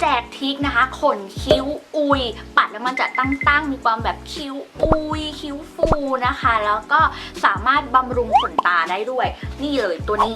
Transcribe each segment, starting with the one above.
แจกทริกนะคะ ขนคิ้วอุย ปัดแล้วมันจะตั้งๆ มีความแบบคิ้วอุย คิ้วฟูนะคะ แล้วก็สามารถบำรุงขนตาได้ด้วย นี่เลยตัวนี้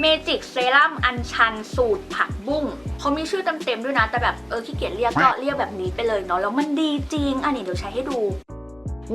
เมจิกเซรั่มอัญชันสูตรผักบุ้งเขามีชื่อเต็มๆด้วยนะ แต่แบบเออขี้เกียจเรียกก็เรียกแบบนี้ไปเลยเนาะแล้วมันดีจริง อันนี้เดี๋ยวใช้ให้ดู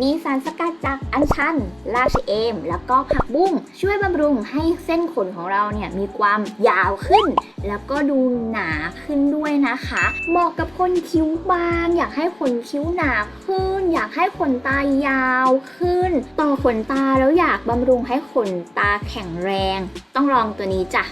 มีสารสกัดจากอัญชัน ราชเอม แล้วก็ผักบุ้งช่วยบำรุงให้เส้นขนของเราเนี่ยมีความยาวขึ้น แล้วก็ดูหนาขึ้นด้วยนะคะ เหมาะกับคนคิ้วบาง อยากให้ขนคิ้วหนาขึ้น อยากให้ขนตายาวขึ้น ต่อขนตาแล้วอยากบำรุงให้ขนตาแข็งแรง ต้องลองตัวนี้จ้ะ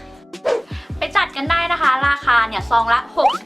ไปจัดกันได้นะคะ ราคาเนี่ยซองละ6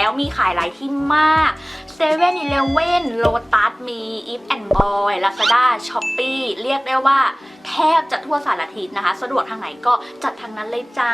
แล้วมีขายหลายที่มากเซเว่นอีเลเว่นโลตัสมีอีฟแอนด์บอยลาซาด้าช้อปปี้เรียกได้ว่าแทบจะทั่วสารทิศนะคะ สะดวกทางไหนก็จัดทางนั้นเลยจ้า